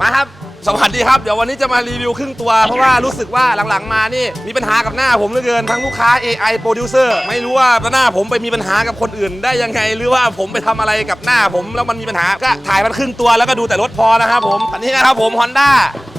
มาครับ สวัสดีครับ เดี๋ยววันนี้จะมารีวิวครึ่งตัว เพราะว่ารู้สึกว่าหลังๆมานี่ มีปัญหากับหน้าผมเหลือเกิน ทั้งลูกค้า AI Producer ไม่รู้ว่าหน้าผมไปมีปัญหากับคนอื่น ได้ยังไง หรือว่าผมไปทำอะไรกับหน้าผมแล้วมันมีปัญหา ก็ถ่ายมันครึ่งตัวแล้วก็ดูแต่รถพอนะครับผม อันนี้นะครับผม Honda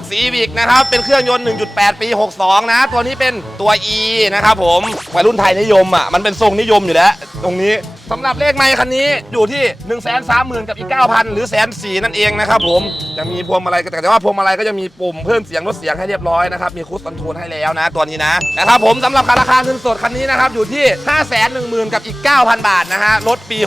Civic นะครับ เป็นเครื่องยนต์ 1.8 ปี 62 นะ ตัวนี้เป็นตัว E นะครับผมวัยรุ่นไทยนิยมอะ มันเป็นทรงนิยมอยู่แล้ว ตรงนี้ สำหรับเลขไมค์คันนี้อยู่ที่ 1 3 0 0 0 0 กับอีก 9,000 หรือแสนสี่นั่นเองนะครับผมจะมีพวงมาลัยก็แต่ว่าพวงมาลัยก็จะมีปุ่มเพิ่มเสียงลดเสียงให้เรียบร้อยนะครับ มีคูสคอนโทรลให้แล้วนะตัวนี้นะนะครับผมสำหรับราคาเงินสดคันนี้นะครับอยู่ที่ 5 1 0 0 0 0 กับอีก 9,000 บาทนะฮะรถปี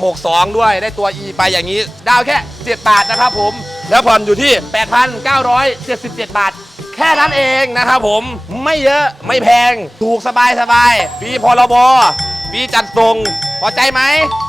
62 ด้วยได้ตัว E ไปอย่างนี้ ดาวแค่ 7 บาทนะครับผมแล้วผ่อนอยู่ที่ 8,977 บาทแค่นั้นเองนะครับผมไม่เยอะไม่แพงถูกสบายสบายฟรีพรบฟรีจัดส่ง พอใจไหม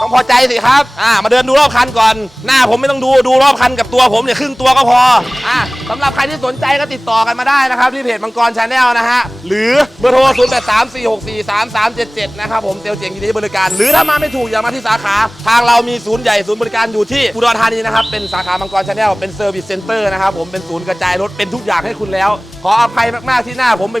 ต้องพอใจสิครับอ่ามาเดินดูรอบคันก่อน หน้าผมไม่ต้องดูดูรอบคันกับตัวผมเนี่ยครึ่งตัวก็พออ่าสำหรับใครที่สนใจก็ติดต่อกันมาได้นะครับที่เพจมังกรชาแนลนะฮะหรือเบอร์โทร 0 8 3 4 6 4 3 3 7 7 นะครับผมเซลล์เจียงยินดีให้บริการ หรือถ้ามาไม่ถูกอย่ามาที่สาขา ทางเรามีศูนย์ใหญ่ศูนย์บริการอยู่ที่อุดรธานีนะครับเป็นสาขามังกรชาแนลเป็นเซอร์วิสเซ็นเตอร์นะครับผมเป็นศูนย์กระจายรถเป็นทุกอย่างให้คุณแล้วขออภัยมากๆที่หน้า ผมไม่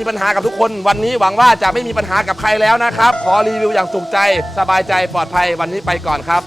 มีปัญหากับทุกคน วันนี้หวังว่าจะไม่มีปัญหากับใครแล้วนะครับ ขอรีวิวอย่างสุขใจ สบายใจปลอดภัยวันนี้ไปก่อนครับ